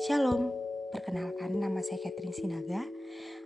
Shalom, perkenalkan nama saya Catherine Sinaga.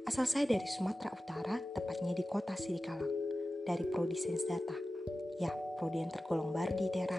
Asal saya dari Sumatera Utara, tepatnya di kota Sidikalang, dari Prodi Sains Data. Ya, prodi yang tergolong baru di Tera.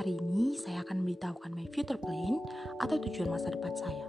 Hari ini saya akan memberitahukan my future plan atau tujuan masa depan saya.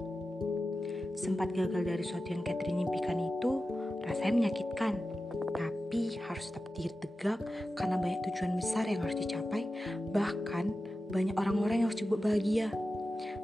Sempat gagal dari suatu yang Catherine impikan itu, rasanya menyakitkan. Tapi harus tetap berdiri tegak karena banyak tujuan besar yang harus dicapai, bahkan banyak orang-orang yang harus dibuat bahagia.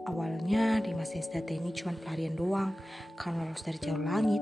Awalnya di masa data ini cuma pelarian doang karena lolos dari jalur langit.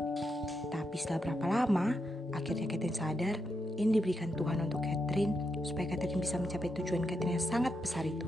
Tapi setelah berapa lama, akhirnya Catherine sadar ini diberikan Tuhan untuk Catherine supaya Catherine bisa mencapai tujuan Catherine yang sangat besar itu.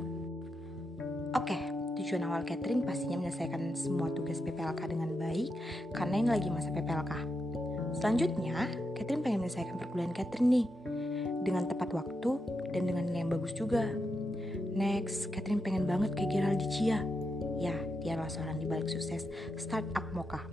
Oke, tujuan awal Catherine pastinya menyelesaikan semua tugas PPLK dengan baik karena ini lagi masa PPLK. Selanjutnya, Catherine pengen menyelesaikan perkuliahan Catherine nih dengan tepat waktu dan dengan nilai yang bagus juga. Next, Catherine pengen banget kayak Geraldine Chia. Ya, dia adalah seorang di balik sukses startup Mocha.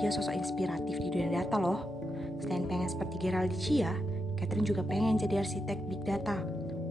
Dia sosok inspiratif di dunia data loh. Selain pengen seperti Geraldine Chia, Catherine juga pengen jadi arsitek big data.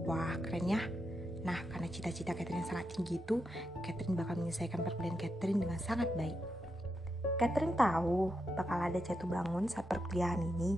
Wah, keren ya. Nah, karena cita-cita Catherine sangat tinggi itu, Catherine bakal menyelesaikan perkuliahan Catherine dengan sangat baik. Catherine tahu bakal ada jatuh bangun saat perkuliahan ini.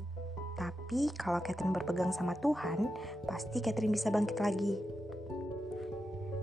Tapi kalau Catherine berpegang sama Tuhan, pasti Catherine bisa bangkit lagi.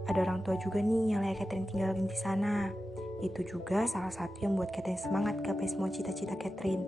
Ada orang tua juga nih yang layak Catherine tinggalin di sana. Itu juga salah satu yang buat Catherine semangat gapai semua cita-cita Catherine.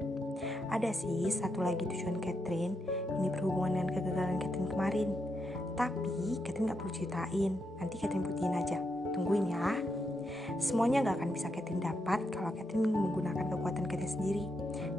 Ada sih satu lagi tujuan Catherine, ini berhubungan dengan kegagalan Catherine kemarin. Tapi Catherine gak perlu ceritain, nanti Catherine buktiin aja. Tungguin ya. Semuanya gak akan bisa Catherine dapat kalau Catherine menggunakan kekuatan Catherine sendiri.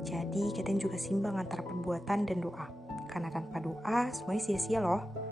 Jadi Catherine juga simbang antara perbuatan dan doa. Karena tanpa doa, semuanya sia-sia loh.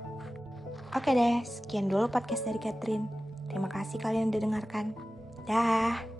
Oke deh, sekian dulu podcast dari Catherine. Terima kasih kalian udah dengarkan. Dah.